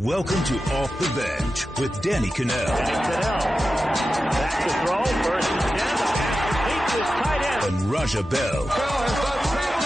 Welcome to Off the Bench with Danny Kanell. Back to throw, first and ten, the pass complete to his tight end. And Raja Bell. Bell has done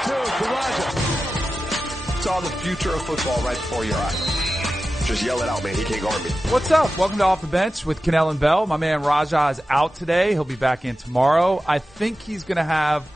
22 to Raja. Saw the future of football right before your eyes. Just yell it out, man. He can't guard me. What's up? Welcome to Off the Bench with Kanell and Bell. My man Raja is out today. He'll be back in tomorrow. I think he's going to have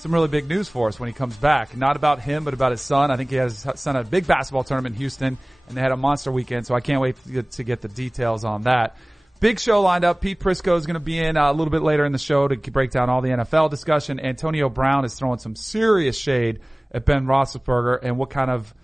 some really big news for us when he comes back. Not about him, but about his son. I think he has his son a big basketball tournament in Houston, and they had a monster weekend, so I can't wait to get, to get the details on that. Big show lined up. Pete Prisco is going to be in uh, a little bit later in the show to break down all the NFL discussion. Antonio Brown is throwing some serious shade at Ben Roethlisberger and what kind of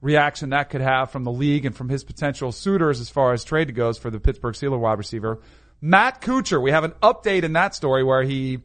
reaction that could have from the league and from his potential suitors as far as trade goes for the Pittsburgh Steelers wide receiver. Matt Kuchar, we have an update in that story where he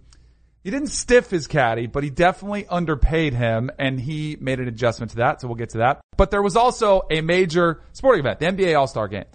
he didn't stiff his caddy, but he definitely underpaid him and he made an adjustment to that. So we'll get to that. But there was also a major sporting event, the NBA All-Star game.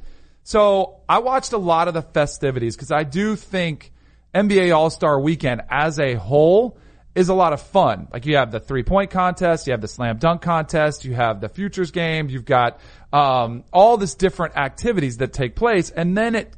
So I watched a lot of the festivities because I do think NBA All-Star weekend as a whole is a lot of fun. Like you have the three point contest, you have the slam dunk contest, you have the futures game, you've got, um, all this different activities that take place and then it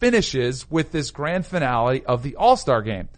finishes with this grand finale of the All-Star game.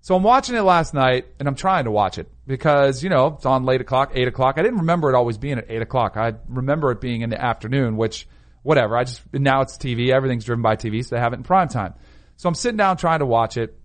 So I'm watching it last night and I'm trying to watch it because, you know, it's on late o'clock, eight o'clock. I didn't remember it always being at eight o'clock. I remember it being in the afternoon, which whatever. I just, now it's TV. Everything's driven by TV. So they have it in prime time. So I'm sitting down trying to watch it.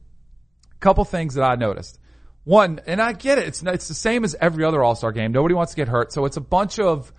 Couple things that I noticed. One, and I get it. It's, it's the same as every other All-Star game. Nobody wants to get hurt. So it's a bunch of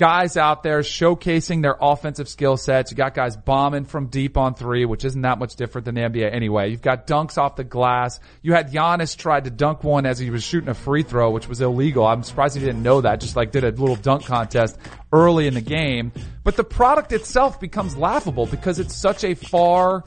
guys out there showcasing their offensive skill sets. You got guys bombing from deep on three, which isn't that much different than the NBA anyway. You've got dunks off the glass. You had Giannis tried to dunk one as he was shooting a free throw, which was illegal. I'm surprised he didn't know that. Just like did a little dunk contest early in the game. But the product itself becomes laughable because it's such a far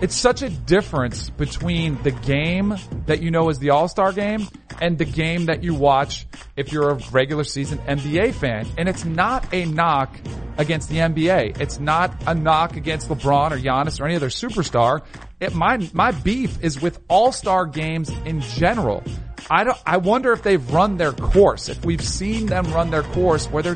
it's such a difference between the game that you know is the All-Star game and the game that you watch if you're a regular season NBA fan. And it's not a knock against the NBA. It's not a knock against LeBron or Giannis or any other superstar. It, my, my beef is with All-Star games in general. I don't, I wonder if they've run their course, if we've seen them run their course where they're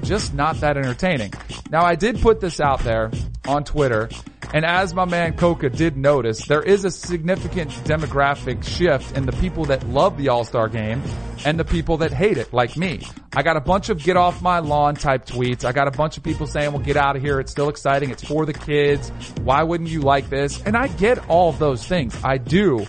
just not that entertaining. Now I did put this out there on Twitter and as my man Coca did notice, there is a significant demographic shift in the people that love the All-Star game and the people that hate it, like me. I got a bunch of get off my lawn type tweets. I got a bunch of people saying, well, get out of here. It's still exciting. It's for the kids. Why wouldn't you like this? And I get all those things. I do.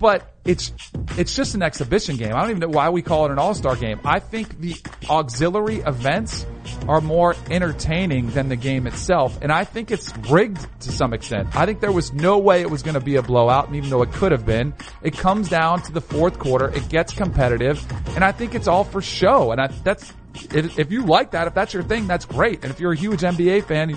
But it's it's just an exhibition game. I don't even know why we call it an all-star game. I think the auxiliary events are more entertaining than the game itself, and I think it's rigged to some extent. I think there was no way it was going to be a blowout, and even though it could have been, it comes down to the fourth quarter. It gets competitive, and I think it's all for show. And I, that's if you like that, if that's your thing, that's great. And if you're a huge NBA fan, you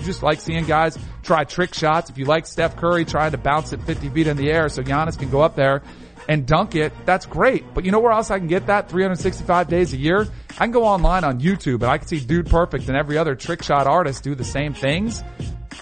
just like seeing guys try trick shots. If you like Steph Curry trying to bounce it 50 feet in the air so Giannis can go up there and dunk it, that's great. But you know where else I can get that 365 days a year? I can go online on YouTube and I can see Dude Perfect and every other trick shot artist do the same things.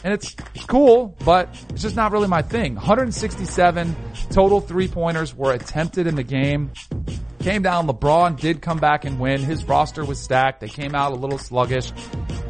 And it's, cool, but it's just not really my thing. 167 total three pointers were attempted in the game. Came down, LeBron did come back and win. His roster was stacked. They came out a little sluggish,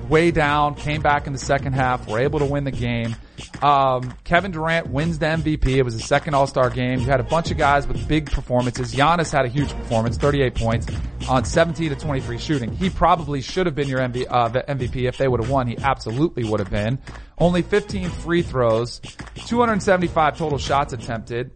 way down, came back in the second half, were able to win the game. Um, Kevin Durant wins the MVP. It was a second All-Star game. You had a bunch of guys with big performances. Giannis had a huge performance, 38 points on 17 to 23 shooting. He probably should have been your uh, MVP if they would have won. He absolutely would have been. Only 15 free throws, 275 total shots attempted.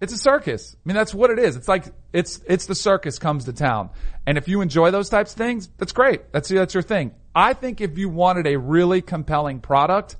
It's a circus. I mean, that's what it is. It's like, it's, it's the circus comes to town. And if you enjoy those types of things, that's great. That's, that's your thing. I think if you wanted a really compelling product,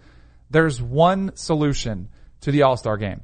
there's one solution to the All-Star game.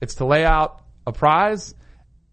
It's to lay out a prize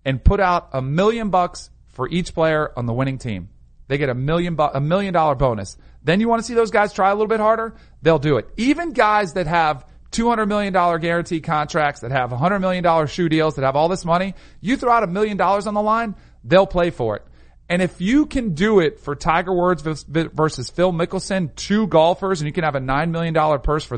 and put out a million bucks for each player on the winning team. They get a million bu- a million dollar bonus. Then you want to see those guys try a little bit harder? They'll do it. Even guys that have $200 million guaranteed contracts, that have $100 million shoe deals, that have all this money, you throw out a million dollars on the line, they'll play for it. And if you can do it for Tiger Woods versus Phil Mickelson, two golfers, and you can have a $9 million purse for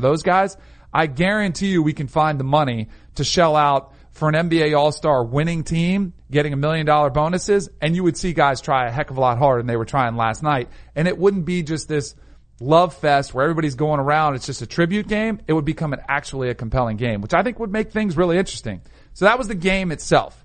those guys, I guarantee you we can find the money to shell out for an NBA All-Star winning team getting a million dollar bonuses and you would see guys try a heck of a lot harder than they were trying last night. And it wouldn't be just this love fest where everybody's going around. It's just a tribute game. It would become an actually a compelling game, which I think would make things really interesting. So that was the game itself.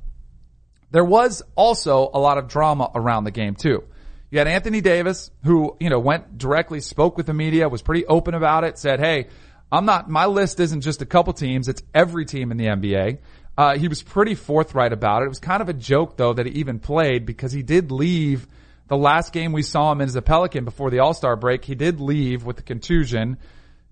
There was also a lot of drama around the game too. You had Anthony Davis, who, you know, went directly, spoke with the media, was pretty open about it, said, hey, I'm not, my list isn't just a couple teams, it's every team in the NBA. Uh, he was pretty forthright about it. It was kind of a joke though that he even played because he did leave the last game we saw him in as a Pelican before the All-Star break. He did leave with the contusion,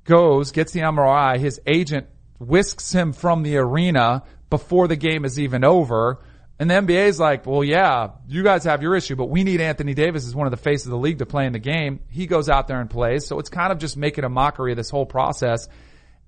goes, gets the MRI. His agent whisks him from the arena before the game is even over. And the NBA is like, well, yeah, you guys have your issue, but we need Anthony Davis as one of the faces of the league to play in the game. He goes out there and plays. So it's kind of just making a mockery of this whole process.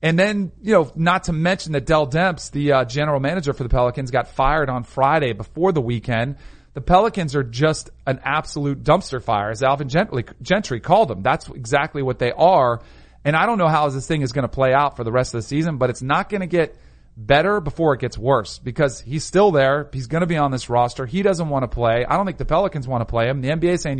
And then, you know, not to mention that Dell Demps, the uh, general manager for the Pelicans, got fired on Friday before the weekend. The Pelicans are just an absolute dumpster fire, as Alvin Gentry, Gentry called them. That's exactly what they are. And I don't know how this thing is going to play out for the rest of the season, but it's not going to get – better before it gets worse because he's still there. He's going to be on this roster. He doesn't want to play. I don't think the Pelicans want to play him. The NBA is saying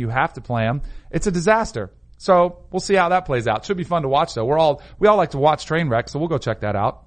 you have to play him. It's a disaster. So we'll see how that plays out. Should be fun to watch though. We're all, we all like to watch train wrecks, so we'll go check that out.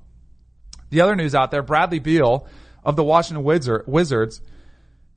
The other news out there, Bradley Beal of the Washington Wizards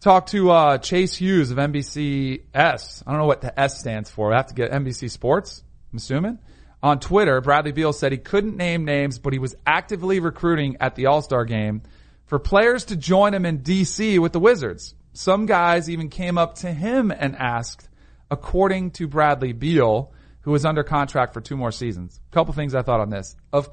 talked to, uh, Chase Hughes of NBCS. I don't know what the S stands for. I have to get NBC Sports, I'm assuming on Twitter, Bradley Beal said he couldn't name names, but he was actively recruiting at the All-Star game for players to join him in DC with the Wizards. Some guys even came up to him and asked, according to Bradley Beal, who is under contract for two more seasons. A couple things I thought on this. Of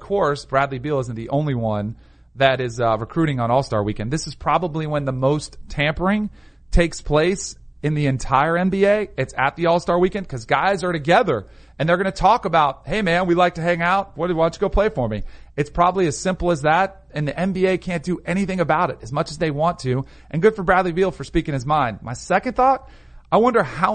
course, Bradley Beal isn't the only one that is uh, recruiting on All-Star weekend. This is probably when the most tampering takes place in the entire NBA. It's at the All-Star weekend because guys are together and they're going to talk about, hey man, we like to hang out. Why don't you go play for me? It's probably as simple as that. And the NBA can't do anything about it as much as they want to. And good for Bradley Beal for speaking his mind. My second thought, I wonder how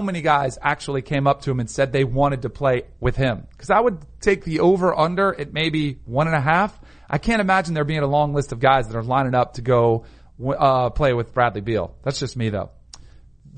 many guys actually came up to him and said they wanted to play with him. Cause I would take the over under at maybe one and a half. I can't imagine there being a long list of guys that are lining up to go, uh, play with Bradley Beal. That's just me though.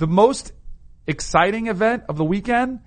The most exciting event of the weekend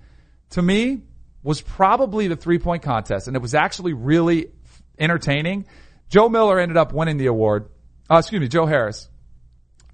to me was probably the three point contest, and it was actually really entertaining. Joe Miller ended up winning the award. Uh, excuse me, Joe Harris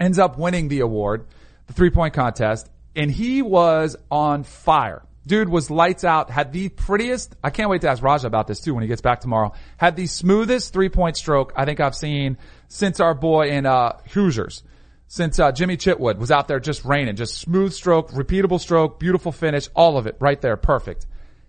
ends up winning the award, the three point contest, and he was on fire. Dude was lights out, had the prettiest, I can't wait to ask Raja about this too when he gets back tomorrow, had the smoothest three point stroke I think I've seen since our boy in, uh, Hoosiers. Since, uh, Jimmy Chitwood was out there just raining, just smooth stroke, repeatable stroke, beautiful finish, all of it right there, perfect.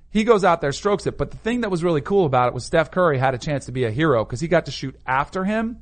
He goes out there, strokes it. But the thing that was really cool about it was Steph Curry had a chance to be a hero because he got to shoot after him.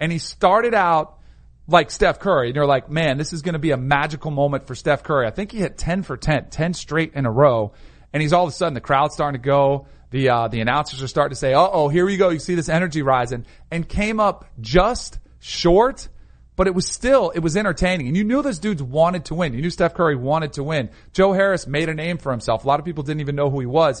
And he started out like Steph Curry. And you're like, man, this is going to be a magical moment for Steph Curry. I think he hit 10 for 10, 10 straight in a row. And he's all of a sudden, the crowd's starting to go. The, uh, the announcers are starting to say, uh oh, here we go. You see this energy rising and came up just short but it was still, it was entertaining. And you knew those dudes wanted to win. You knew Steph Curry wanted to win. Joe Harris made a name for himself. A lot of people didn't even know who he was.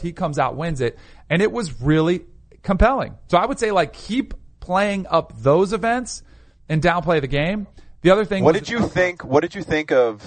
He comes out, wins it, and it was really compelling. So I would say like keep playing up those events and downplay the game. The other thing What was, did you think what did you think of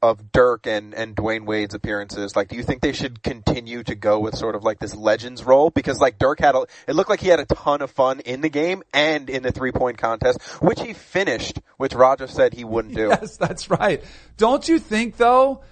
of Dirk and, and Dwyane Wade's appearances? Like, do you think they should continue to go with sort of like this legends role? Because like Dirk had a, it looked like he had a ton of fun in the game and in the three point contest, which he finished, which Raja said he wouldn't do. Yes, that's right. Don't you think though,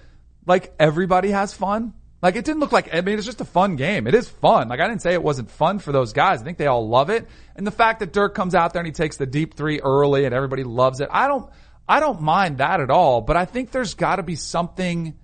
like everybody has fun? Like it didn't look like, I mean, it's just a fun game. It is fun. Like I didn't say it wasn't fun for those guys. I think they all love it. And the fact that Dirk comes out there and he takes the deep three early and everybody loves it. I don't, I don't mind that at all, but I think there's got to be something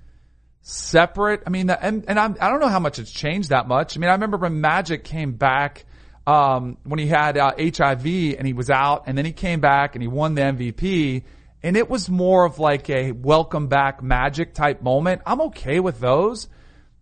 separate. I mean, and, and I'm, I don't know how much it's changed that much. I mean, I remember when Magic came back, um, when he had uh, HIV and he was out and then he came back and he won the MVP and it was more of like a welcome back Magic type moment. I'm okay with those.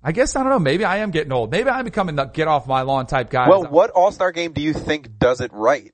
I guess I don't know. Maybe I am getting old. Maybe I'm becoming the get off my lawn type guy. Well, what All Star game do you think does it right?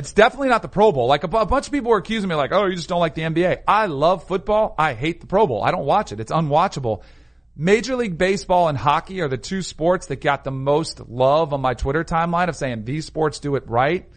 It's definitely not the Pro Bowl. Like a, bunch of people were accusing me like, oh, you just don't like the NBA. I love football. I hate the Pro Bowl. I don't watch it. It's unwatchable. Major League Baseball and hockey are the two sports that got the most love on my Twitter timeline of saying these sports do it right.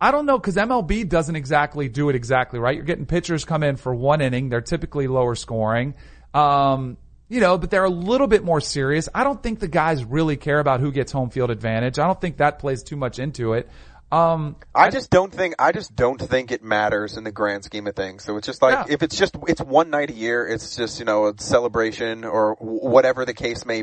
I don't know because MLB doesn't exactly do it exactly right. You're getting pitchers come in for one inning. They're typically lower scoring. Um, you know, but they're a little bit more serious. I don't think the guys really care about who gets home field advantage. I don't think that plays too much into it. Um, I just don't think I just don't think it matters in the grand scheme of things. So it's just like Yeah. if it's just it's one night a year, it's just you know a celebration or w- whatever the case may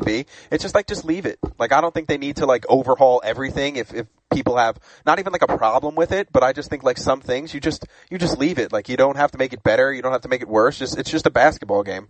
be. It's just like just leave it. Like I don't think they need to like overhaul everything if if people have not even like a problem with it, but I just think like some things you just you just leave it. Like you don't have to make it better, you don't have to make it worse. Just it's just a basketball game.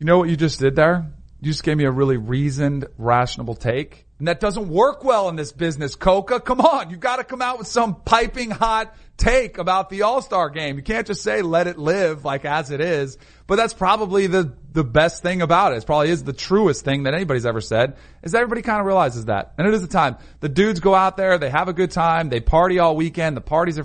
You know what you just did there? You just gave me a really reasoned, rational take. And that doesn't work well in this business, Coca. Come on. you've gotta come out with some piping hot take about the All-Star game. You can't just say let it live like as it is. But that's probably the, the best thing about it. It probably is the truest thing that anybody's ever said is everybody kind of realizes that. And it is the time. The dudes go out there, they have a good time, they party all weekend, the parties are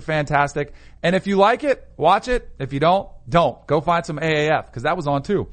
fantastic. And if you like it, watch it. If you don't, don't. Go find some AAF because that was on too.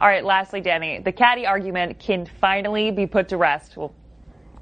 All right, lastly, Danny, the caddy argument can finally be put to rest. Well,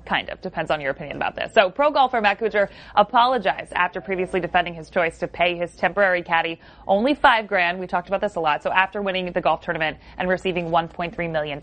kind of. Depends on your opinion about this. So, pro golfer Matt Kuchar apologized after previously defending his choice to pay his temporary caddy only five grand. We talked about this a lot. So, after winning the golf tournament and receiving $1.3 million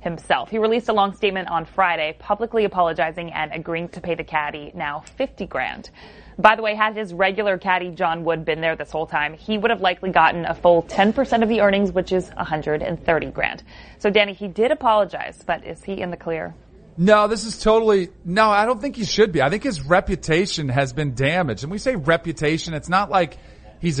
himself, he released a long statement on Friday, publicly apologizing and agreeing to pay the caddy now 50 grand. By the way, had his regular caddy John Wood been there this whole time, he would have likely gotten a full 10% of the earnings, which is 130 grand. So, Danny, he did apologize, but is he in the clear? No, this is totally, no, I don't think he should be. I think his reputation has been damaged. And we say reputation, it's not like he's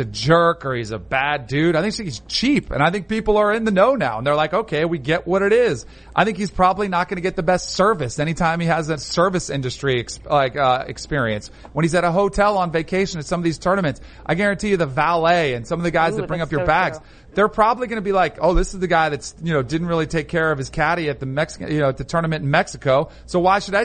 a jerk or he's a bad dude. I think he's cheap. And I think people are in the know now and they're like, okay, we get what it is. I think he's probably not going to get the best service anytime he has a service industry ex- like, uh, experience. When he's at a hotel on vacation at some of these tournaments, I guarantee you the valet and some of the guys Ooh, that bring up your so bags, true. They're probably going to be like, oh, this is the guy that's, you know, didn't really take care of his caddy at the Mexican, you know, at the tournament in Mexico. So why should I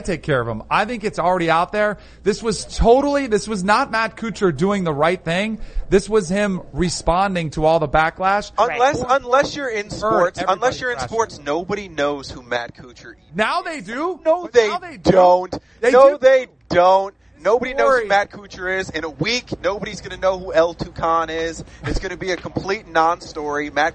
take care of him? I think it's already out there. This was totally, this was not Matt Kuchar doing the right thing. This was him responding to all the backlash. Unless unless you're in sports, unless you're in crashed. sports, nobody knows who Matt Kuchar is. Now they do. No, they, Now they don't. They no, do. they don't. Nobody knows who Matt Kuchar is. In a week, nobody's going to know who El Tucan is. It's going to be a complete non-story. Matt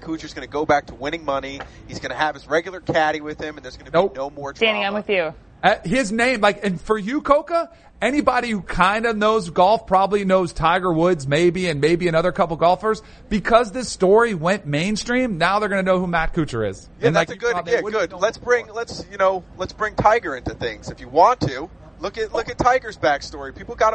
Kuchar's going to go back to winning money. He's going to have his regular caddy with him, and there's going to be no more drama. Danny, I'm with you. Uh, his name, like, and for you, Coca, anybody who kind of knows golf probably knows Tiger Woods, maybe, and maybe another couple golfers. Because this story went mainstream, now they're going to know who Matt Kuchar is. Yeah, And, that's like, a good. you thought they Yeah, good. Let's bring. Let's you know. Let's bring Tiger into things if you want to. Look at look at Tiger's backstory. People got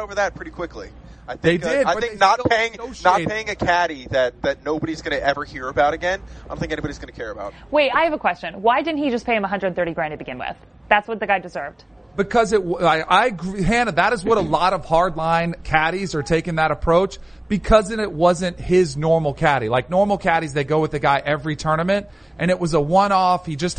over that pretty quickly. I They think, uh, did, I think not paying no not paying a caddy that that nobody's going to ever hear about again. I don't think anybody's going to care about. Wait, I have a question. Why didn't he just pay him 130 grand to begin with? That's what the guy deserved. Because it, I, I agree, Hannah, that is what a lot of hardline caddies are taking that approach because it wasn't his normal caddy. Like normal caddies, they go with the guy every tournament and it was a one-off. He just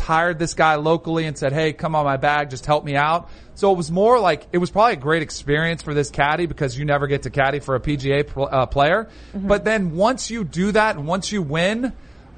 hired this guy locally and said, Hey, come on my bag, just help me out. So it was more like, it was probably a great experience for this caddy because you never get to caddy for a PGA pl- uh, player. But then once you do that and once you win,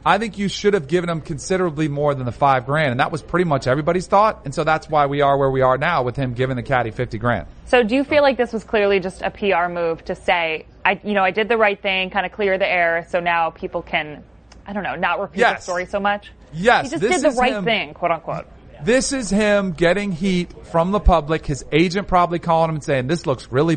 I think you should have given him considerably more than the five grand, and that was pretty much everybody's thought. And so that's why we are where we are now with him giving the caddy fifty grand. So do you feel like this was clearly just a PR move to say, I, you know, I did the right thing, kind of clear the air, so now people can, I don't know, not repeat the story so much? Yes, He just did the right him- thing, quote unquote. This is him getting heat from the public. His agent probably calling him and saying, "This looks really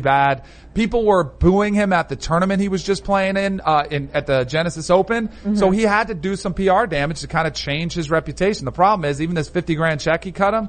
bad." People were booing him at the tournament he was just playing in, uh, in at the Genesis Open. So he had to do some PR damage to kind of change his reputation. The problem is, even this fifty grand check he cut him,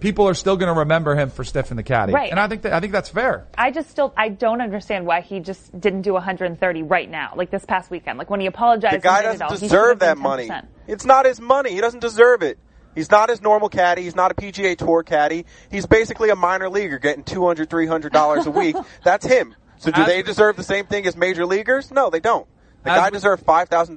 people are still going to remember him for stiffing the caddy. Right. And I think that, I think that's fair. I just still, I don't understand why he just didn't do 130 right now, like this past weekend. Like when he apologized, The guy and did it doesn't all, he should deserve that money. 10%. It's not his money. He doesn't deserve it. He's not his normal caddy. He's not a PGA Tour caddy. He's basically a minor leaguer getting $200, $300 a week. That's him. So do As they deserve the same thing as major leaguers? No, they don't. The guy deserved five thousand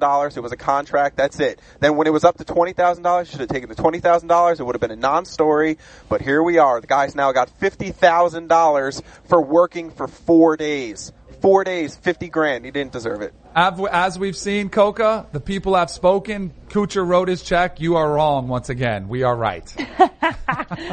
dollars. It was a contract. That's it. Then when it was up to twenty thousand dollars, should have taken the twenty thousand dollars. It would have been a non-story. But here we are. The guy's now got fifty thousand dollars for working for four days. Four days, fifty grand. He didn't deserve it. Av- As we've seen, Coca, the people have spoken. Kuchar wrote his check. You are wrong once again. We are right.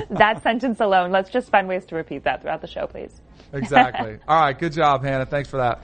That sentence alone, let's just find ways to repeat that throughout the show, please. Exactly. All right. Good job, Hannah. Thanks for that.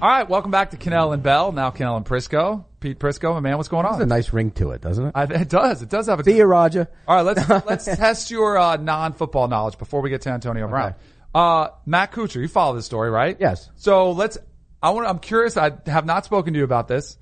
All right. Welcome back to Kanell and Bell. Now Kanell and Prisco. Pete Prisco, my man, what's going There's a nice ring to it, doesn't it? I, it does. It does have a See you, Raja. All right, let's let's test your uh, non-football knowledge before we get to Antonio Brown. Uh, Matt Kuchar, you follow this story, right? Yes. So let's. I want. I'm curious. I have not spoken to you about this.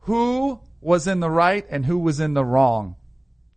Who was in the right and who was in the wrong?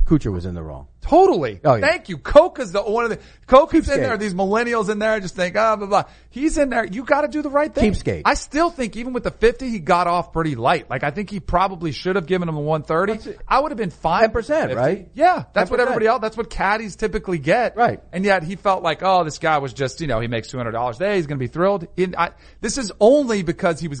Kuchar was in the wrong. Totally. Oh, yeah. Thank you. Coca's the one of the Coca's in there. These millennials in there just think, ah, blah, blah. He's in there. You got to do the right thing. Cheapskate. I still think even with the 50, he got off pretty light. Like I think he probably should have given him a 130. I would have been fine. 10%, right? Yeah. That's what 10%. everybody else, that's what caddies typically get. Right. And yet he felt like, oh, this guy was just, you know, he makes $200 a day. He's going to be thrilled. In, I, this is only because he was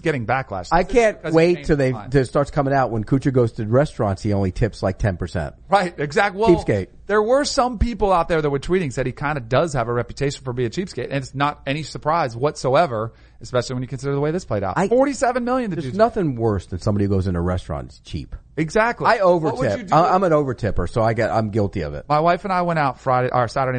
getting backlash. I This is can't wait till they mind. till it starts coming out when Kuchar goes to restaurants. He only tips like ten percent. Right, exactly. Well, Cheapskate. There were some people out there that were tweeting said he kind of does have a reputation for being a cheapskate, and it's not any surprise whatsoever, especially when you consider the way this played out. I- Forty-seven million. The There's nothing worse than somebody who goes into a restaurant and is cheap. exactly. I What would you overtip. I- I'm an overtipper, so I get I'm guilty of it. My wife and I went out Friday or Saturday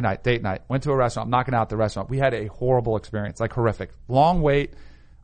night, date night. Went to a restaurant. I'm knocking out the restaurant. We had a horrible experience, like horrific. Long wait.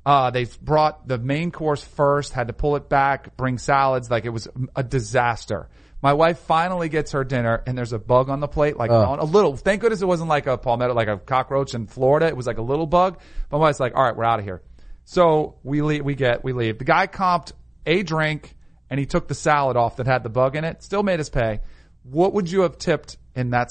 Uh, they brought the main course first, had to pull it back, bring salads. Like it was a disaster. My wife finally gets her dinner and there's a bug on the plate, like uh. on- a little. Thank goodness it wasn't like a palmetto, like a cockroach in Florida. It was like a little bug. My wife's like, all right, we're out of here. So we leave, we get, we leave. The guy comped a drink and he took the salad off that had the bug in it. Still made us pay. What would you have tipped in that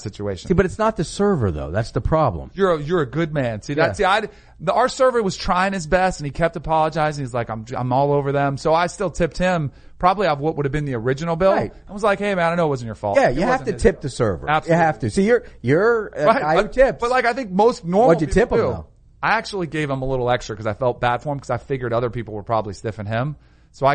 situation? See, but it's not the server though. That's the problem. You're a, you're a good man. See that? Yeah. See, I the, our server was trying his best and he kept apologizing. He's like, I'm I'm all over them. So I still tipped him probably off what would have been the original bill. Right. I was like, hey man, I know it wasn't your fault. Yeah, It you have to tip fault. the server. Absolutely. You have to. See, you're you're a Right, who but, tips. but like I think most normal What'd you people tip him, do. though? I actually gave him a little extra because I felt bad for him because I figured other people were probably stiffing him. So I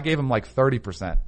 gave him like thirty percent.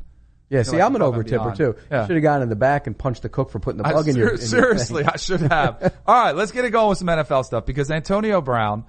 Yeah, see, like I'm an above and overtipper too. Yeah. Should have gone in the back and punched the cook for putting the I bug in your. in seriously, thing. I should have. All right, let's get it going with some NFL stuff because Antonio Brown,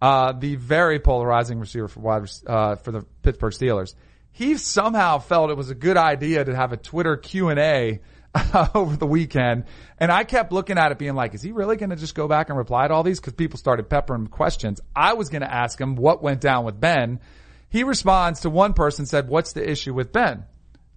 uh, the very polarizing receiver for wide uh, for the Pittsburgh Steelers, he somehow felt it was a good idea to have a Twitter Q and A over the weekend, and I kept looking at it, being like, "Is he really going to just go back and reply to all these?" Because people started peppering questions. I was going to ask him what went down with Ben. He responds to one person said, "What's the issue with Ben?"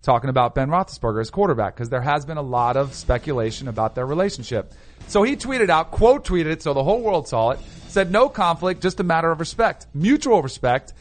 Talking about Ben Roethlisberger as quarterback because there has been a lot of speculation about their relationship. So he tweeted out, quote tweeted it, so the whole world saw it. Said no conflict, just a matter of respect, mutual respect.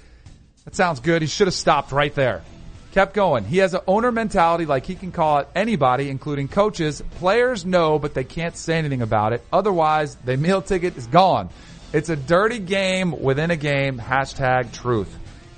That sounds good. He should have stopped right there. Kept going. He has an owner mentality like he can call it anybody, including coaches. Players know, but they can't say anything about it. Otherwise, the meal ticket is gone. It's a dirty game within a game. Hashtag truth.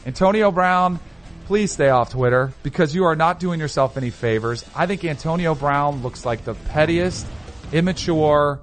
Antonio Brown, please stay off Twitter because you are not doing yourself any favors. I think Antonio Brown looks like the pettiest, immature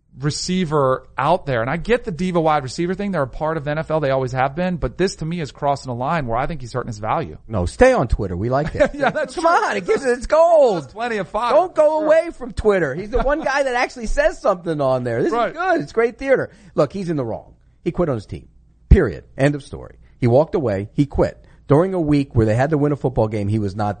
receiver out there. And I get the diva wide receiver thing. They're a part of the NFL. They always have been. But this to me is crossing a line where I think he's hurting his value. No, stay on Twitter. We like it. Yeah, that's Come true. on, it gives it its gold. Plenty of fodder. Don't go away from Twitter. He's the one guy that actually says something on there. This Right. is good. It's great theater. Look, he's in the wrong. He quit on his team. Period. End of story. He walked away. He quit. During a week where they had to win a football game, he was not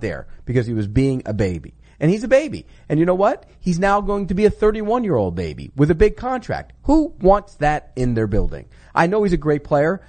there because he was being a baby. And he's a baby. And you know what? He's now going to be a 31 year old baby with a big contract. Who wants that in their building? I know he's a great player,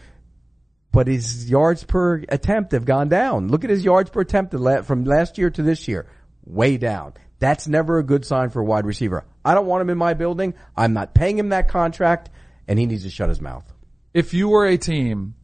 but his yards per attempt have gone down. Look at his yards per attempt from last year to this year. Way down. That's never a good sign for a wide receiver. I don't want him in my building. I'm not paying him that contract and he needs to shut his mouth. if you were a team,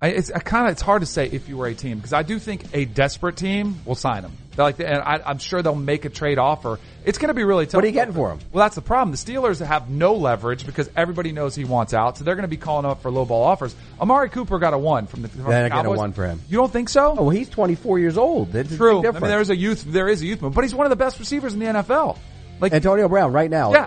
I, it's kind of it's hard to say if you were a team because I do think a desperate team will sign him. They're like, and I, I'm sure they'll make a trade offer. It's going to be really tough. What are you getting for him? Well, that's the problem. The Steelers have no leverage because everybody knows he wants out, so they're going to be calling up for low ball offers. Amari Cooper got a one from the, from They're the not getting a one for him. You don't think so? Oh, well, he's 24 years old. That's True. I mean, there is a youth. There is a youth move, but he's one of the best receivers in the NFL. Like Antonio Brown right now. Yeah,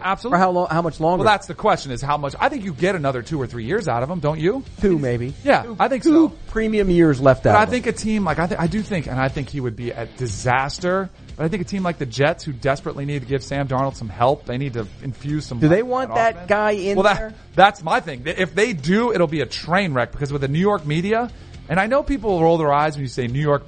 absolutely. For how long? How much longer? Well, that's the question: is how much? I think you get another two or three years out of him, don't you? two maybe. Yeah, Two- I think two so. premium years left out. But I of him. think a team like I, th- I do think, and I think he would be a disaster. But I think a team like the Jets, who desperately need to give Sam Darnold some help, they need to infuse some. Do they want that offense. guy in well, there? That, that's my thing. If they do, it'll be a train wreck because with the New York media, and I know people roll their eyes when you say New York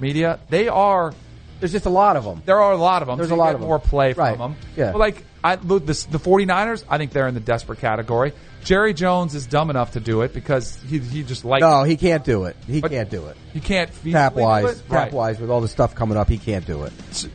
media, they are There's just a lot of them. There are a lot of them. There's so a lot of 'em. more play from Right. them. Yeah. But like, I look the, the 49ers. I think they're in the desperate category. Jerry Jones is dumb enough to do it because he he just likes. No, he can't do it. He can't do it. You can't Cap wise, cap Right. wise, with all the stuff coming up, he can't do it.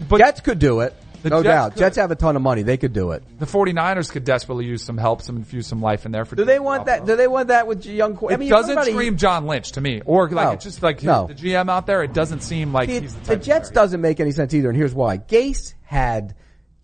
But Jets could do it. The no Jets doubt. could. Jets have a ton of money. They could do it. the 49ers could desperately use some help, some infuse some life in there for. Do they want that? Do they want that with young? qu- It I mean, you're doesn't about a- scream John Lynch to me, or like No. it's just like No. the GM out there. It doesn't seem like See, he's the, the type of Jets player. doesn't make any sense either, and here's why. Gase had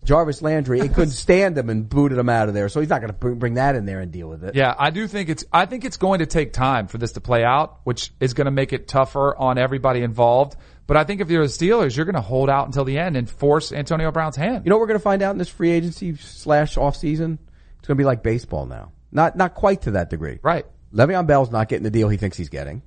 Jarvis Landry. He couldn't stand him and booted him out of there, so he's not going to bring, bring that in there and deal with it. Yeah, I do think it's. I think it's going to take time for this to play out, which is going to make it tougher on everybody involved. But I think if you're the Steelers, you're going to hold out until the end and force Antonio Brown's hand. You know what we're going to find out in this free agency slash off season? It's going to be like baseball now. Not not quite to that degree. right? Le'Veon Bell's not getting the deal he thinks he's getting.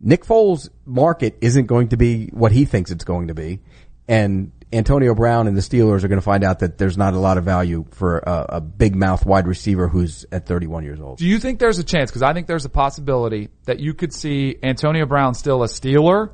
Nick Foles' market isn't going to be what he thinks it's going to be, and Antonio Brown and the Steelers are going to find out that there's not a lot of value for a, a big mouth wide receiver who's at 31 years old. Do you think there's a chance? Because I think there's a possibility that you could see Antonio Brown still a Steeler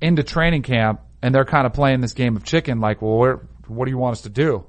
into training camp, and they're kind of playing this game of chicken. Like, well, where, what do you want us to do?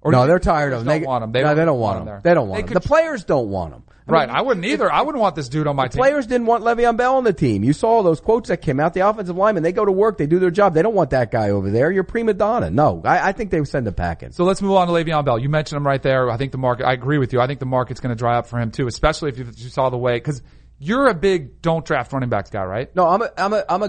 Or No, they're tired of them. Don't want him. They no, don't, they don't want them. there. They don't want him. could- The players don't want them. I right? mean, I wouldn't either. I wouldn't want this dude on my team. Players didn't want Le'Veon Bell on the team. You saw those quotes that came out. The offensive linemen, they go to work, they do their job. They don't want that guy over there. You're prima donna. No, I, I think they would send him packing. So let's move on to Le'Veon Bell. You mentioned him right there. I think the market. I agree with you. I think the market's going to dry up for him too, especially if you, you saw the way because you're a big don't draft running backs guy, right? No, I'm a, I'm a, I'm a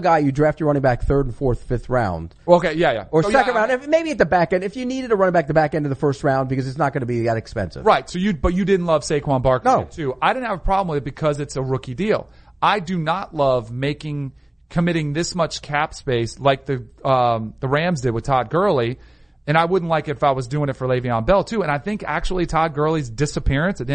guy. You draft your running back third and fourth, fifth round, okay, yeah, yeah, or So, second yeah, round. If, maybe at the back end, if you needed a running back, the back end of the first round because it's not going to be that expensive. Right. So you, but you didn't love Saquon Barkley No. too. I didn't have a problem with it because it's a rookie deal. I do not love making committing this much cap space like the um, the Rams did with Todd Gurley. And I wouldn't like it if I was doing it for Le'Veon Bell too. And I think actually Todd Gurley's disappearance at the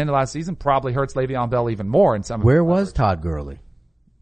end of last season probably hurts Le'Veon Bell even more in some. Where was Todd Gurley?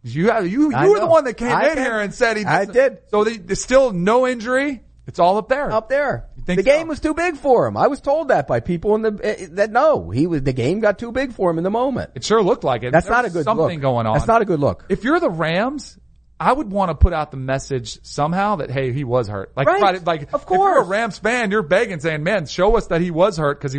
You have, you you I were the one that came I in did. here and said he. I did. So the, there's still no injury. It's all up there. Up there. think The so? game was too big for him. I was told that by people in the eh, that no, he was the game got too big for him in the moment. It sure looked like it. That's There not a good something look. going on. That's not a good look. If you're the Rams, I would want to put out the message somehow that hey, he was hurt. Like, Right. like Of if you're a course. Rams fan, you're begging, saying, "Man, show us that he was hurt because he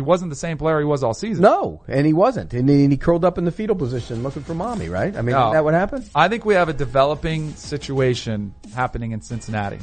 wasn't the same player he was all season." No, and he wasn't, and he, and he curled up in the fetal position looking for mommy. Right? I mean, No. isn't that what happened? I think we have a developing situation happening in Cincinnati.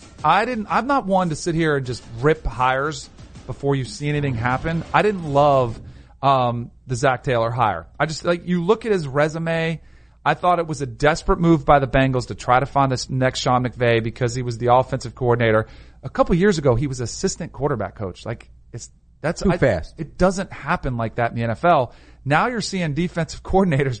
I didn't. I'm not one to sit here and just rip hires before you see anything happen. I didn't love um, the Zac Taylor hire. I just like you look at his resume. I thought it was a desperate move by the Bengals to try to find this next Sean McVay because he was the offensive coordinator. A couple years ago, he was assistant quarterback coach. Like it's that's Too I- fast. It doesn't happen like that in the NFL. Now you're seeing defensive coordinators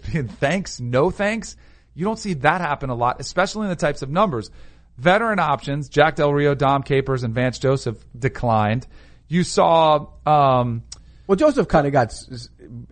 being thanks, no thanks. You don't see that happen a lot, especially in the types of numbers. Veteran options, Jack Del Rio, Dom Capers, and Vance Joseph declined. You saw, um, Well, Joseph kind of got,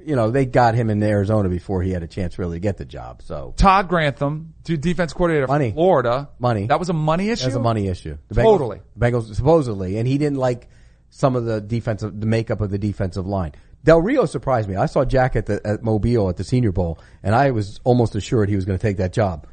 you know, they got him in Arizona before he had a chance really to get the job. So Todd Grantham, defense coordinator Money. for Florida. Money. That was a money issue. that's a money issue. The Totally. the Bengals supposedly, and he didn't like some of the defensive, the makeup of the defensive line. Del Rio surprised me. I saw Jack at the at Mobile at the Senior Bowl, and I was almost assured he was going to take that job.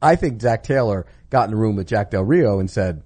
I think Zac Taylor got in the room with Jack Del Rio and said,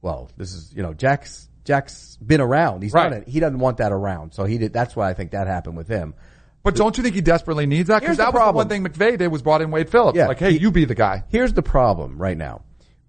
"Well, this is you know Jack's Jack's been around. He's Right. done it. He doesn't want that around, so he did. That's why I think that happened with him. But don't you think he desperately needs that? Because Here's the that was the one thing McVay did was brought in Wade Phillips. Yeah, like, hey, he- you be the guy. Here's the problem right now.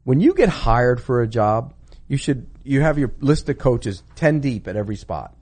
When you get hired for a job, you should, you have your list of coaches 10 deep at every spot.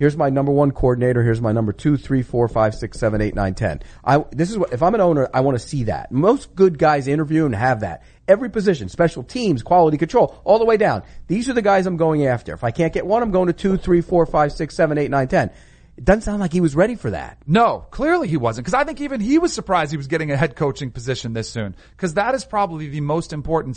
Here's my number one coordinator. Here's my number two, three, four, five, six, seven, eight, nine, ten. I, this is what, if I'm an owner, I want to see that. Most good guys interview and have that. Every position, special teams, quality control, all the way down. These are the guys I'm going after. If I can't get one, I'm going to two, three, four, five, six, seven, eight, nine, ten. It doesn't sound like he was ready for that. No, clearly he wasn't. Because I think even he was surprised he was getting a head coaching position this soon. Because that is probably the most important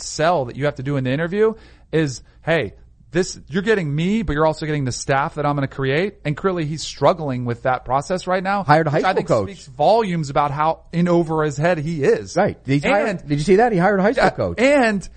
sell that you have to do in the interview is, hey, this, you're getting me, but you're also getting the staff that I'm going to create. And clearly he's struggling with that process right now. Hired a high which I school think coach. speaks volumes about how in over his head he is. Right. Did, he hire- And did you see that? He hired a high school yeah, coach. And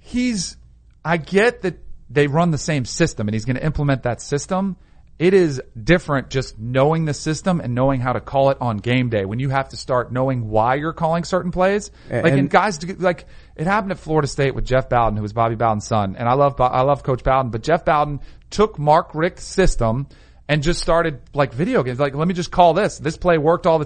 he's, I get that they run the same system and he's going to implement that system. it is different just knowing the system and knowing how to call it on game day when you have to start knowing why you're calling certain plays. Like, and, And- guys, like, it happened at Florida State with Jeff Bowden, who was Bobby Bowden's son. And I love, I love Coach Bowden, but Jeff Bowden took Mark Richt's system and just started like video games. Like, let me just call this. This play worked all the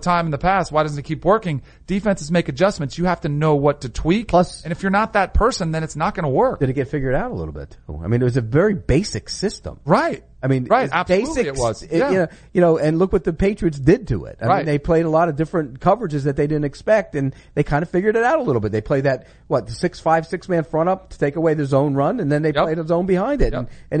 time in the past. Why doesn't it keep working? Defenses make adjustments. You have to know what to tweak. Plus- and if you're not that person, then it's not going to work. Did it get figured out a little bit? Too? I mean, it was a very basic system. Right. I mean, right. it's Absolutely basics, it was. it- Yeah. you, know, you know, and look what the Patriots did to it. I Right. mean, they played a lot of different coverages that they didn't expect, and they kind of figured it out a little bit. They played that what the six five six man front up to take away the zone run, and then they Yep. played a zone behind it, and, and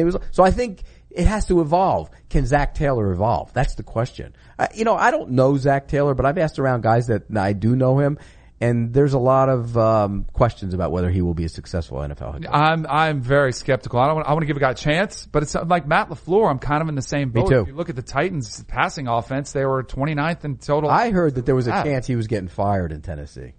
it was so. I think it has to evolve. Can Zac Taylor evolve? That's the question. I, you know, I don't know Zac Taylor, but I've asked around guys that I do know him. And there's a lot of um, questions about whether he will be a successful NFL head coach. I'm I'm very skeptical. I don't want, I want to give a guy a chance, but it's like Matt LaFleur. I'm kind of in the same boat. Me too. If you look at the Titans' passing offense, they were 29th in total. I heard that there was a chance he was getting fired in Tennessee.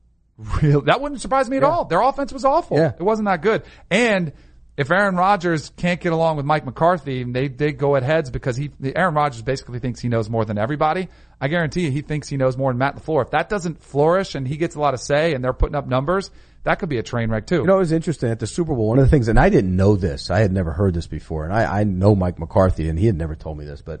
Real, that wouldn't surprise me at all. Their offense was awful. Yeah. It wasn't that good. And if Aaron Rodgers can't get along with Mike McCarthy, and they they go at heads because he Aaron Rodgers basically thinks he knows more than everybody. I guarantee you, he thinks he knows more than Matt LaFleur. If that doesn't flourish and he gets a lot of say, and they're putting up numbers, that could be a train wreck too. You know, it was interesting at the Super Bowl. One of the things, and I didn't know this, I had never heard this before, and I, I know Mike McCarthy, and he had never told me this, but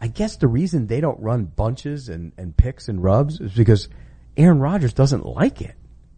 I guess the reason they don't run bunches and, and picks and rubs is because Aaron Rodgers doesn't like it.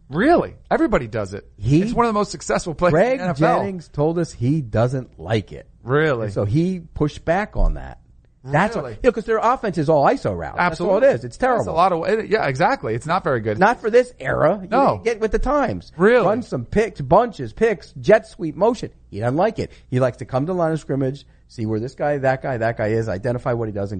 Really, everybody does it. He- it's one of the most successful players Greg in the NFL. Jennings told us he doesn't like it. Really? And so he pushed back on that. That's Really? what, you know, because their offense is all ISO routes. Absolutely, That's all it is. It's terrible. That's a lot of it, yeah, exactly. It's not very good. Not for this era. You No. Get with the times. Really? Run some picks, bunches, picks, jet sweep motion. He doesn't like it. He likes to come to line of scrimmage, see where this guy, that guy, that guy is, identify what he does and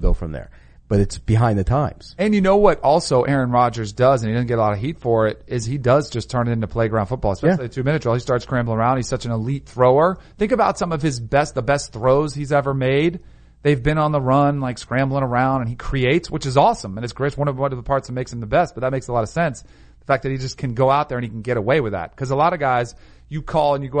go from there. But it's behind the times. And you know what also Aaron Rodgers does, and he doesn't get a lot of heat for it, is he does just turn it into playground football, especially Yeah. the two minute drill. He starts scrambling around. He's such an elite thrower. Think about some of his best, the best throws he's ever made. They've been on the run, like scrambling around, and he creates, which is awesome. And it's great. One of, one of the parts that makes him the best, but that makes a lot of sense. The fact that he just can go out there and he can get away with that. Cause a lot of guys, you call and you go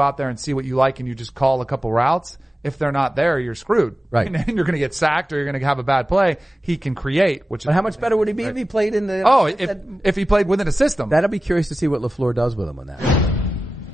out there and see what you like and you just call a couple routes. If they're not there, you're screwed. Right. And you're going to get sacked or you're going to have a bad play. He can create, which is how much better would he be if he played in the? Oh, if if he played within a system, that'll be curious to see what LaFleur does with him on that.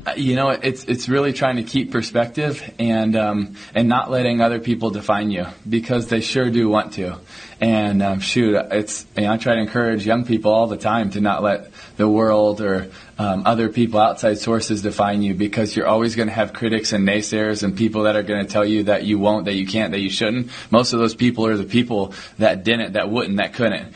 Uh, You know, it's it's really trying to keep perspective and um, and not letting other people define you because they sure do want to. And um, shoot, it's you know, I try to encourage young people all the time to not let the world or um, other people, outside sources, define you because you're always going to have critics and naysayers and people that are going to tell you that you won't, that you can't, that you shouldn't. Most of those people are the people that didn't, that wouldn't, that couldn't.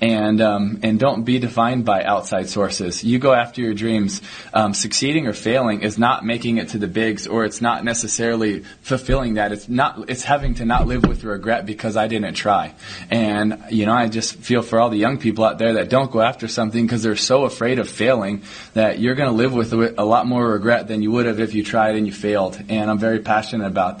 And um, and don't be defined by outside sources. You go after your dreams. Um, succeeding or failing is not making it to the bigs, or it's not necessarily fulfilling that. It's not. It's having to not live with regret because I didn't try. And you know, I just feel for all the young people out there that don't go after something because they're so afraid of failing that you're going to live with a lot more regret than you would have if you tried and you failed. And I'm very passionate about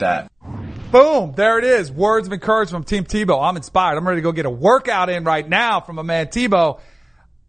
that. boom, there it is. Words of encouragement from Team Tebow. I'm inspired. I'm ready to go get a workout in right now from a man Tebow.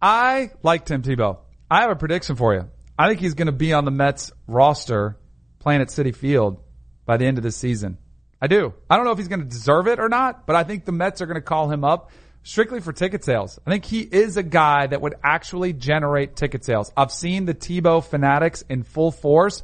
I like Tim Tebow. I have a prediction for you. I think he's going to be on the Mets roster playing at Citi Field by the end of this season. I do. I don't know if he's going to deserve it or not, but I think the Mets are going to call him up strictly for ticket sales. I think he is a guy that would actually generate ticket sales. I've seen the Tebow fanatics in full force.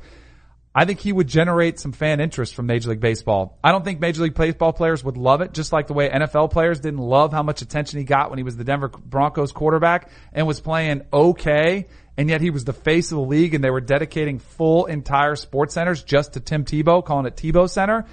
I think he would generate some fan interest from Major League Baseball. I don't think Major League Baseball players would love it, just like the way NFL players didn't love how much attention he got when he was the Denver Broncos quarterback and was playing okay, and yet he was the face of the league and they were dedicating full entire sports centers just to Tim Tebow, calling it Tebow Center.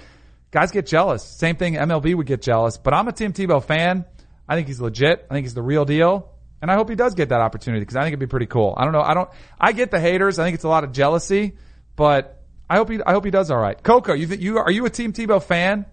Guys get jealous. Same thing MLB would get jealous, but I'm a Tim Tebow fan. I think he's legit. I think he's the real deal. And I hope he does get that opportunity because I think it'd be pretty cool. I don't know. I don't, I get the haters. I think it's a lot of jealousy, but I hope he, I hope he does all right. Coco, you, th- you, are you a Team Tebow fan?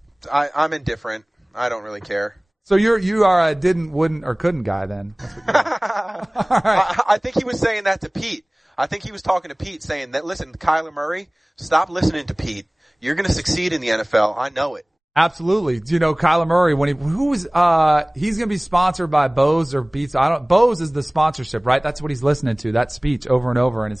I, I'm indifferent. I don't really care. So you're, you are a didn't, wouldn't, or couldn't guy then. You're- I, I think he was saying that to Pete. I think he was talking to Pete saying that, listen, Kyler Murray, stop listening to Pete. You're going to succeed in the NFL. I know it. Absolutely. Do you know, Kyler Murray, when he, who was, uh, he's going to be sponsored by Bose or Beats. I don't, Bose is the sponsorship, right? That's what he's listening to, that speech over and over in his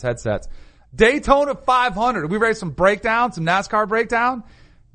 headsets. Daytona 500. We for some breakdown, some NASCAR breakdown?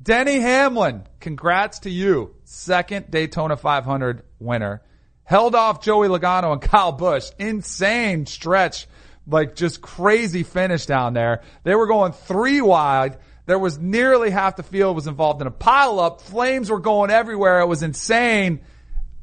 Denny Hamlin, congrats to you. Second Daytona 500 winner. Held off Joey Logano and Kyle Busch. Insane stretch. Like just crazy finish down there. They were going three wide. There was nearly half the field was involved in a pileup. Flames were going everywhere. It was insane.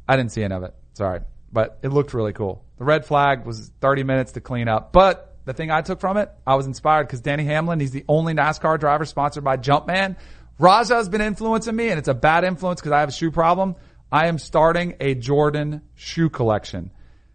I didn't see any of it. Sorry. But it looked really cool. The red flag was 30 minutes to clean up. But the thing I took from it, I was inspired because Danny Hamlin, he's the only NASCAR driver sponsored by Jumpman. Raja has been influencing me and it's a bad influence because I have a shoe problem. I am starting a Jordan shoe collection.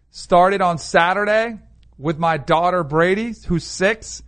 Started on Saturday with my daughter Brady, who's six,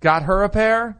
got her a pair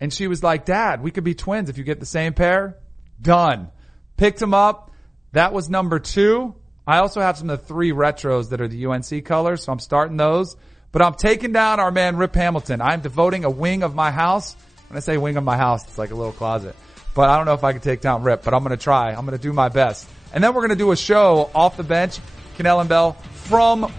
and she was like, dad, we could be twins if you get the same pair. Done. Picked them up. That was number two. I also have some of the three retros that are the UNC colors, so I'm starting those. But I'm taking down our man Rip Hamilton. I'm devoting a wing of my house. When I say wing of my house, it's like a little closet. But I don't know if I can take down Rip, but I'm going to try. I'm going to do my best. And then we're going to do a show off the bench, Kanell and Bell, from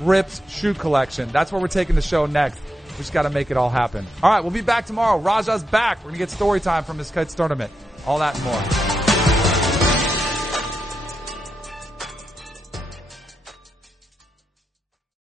Rip's shoe collection. That's where we're taking the show next. We just got to make it all happen. All right, we'll be back tomorrow. Raja's back. We're going to get story time from his kids tournament. All that and more.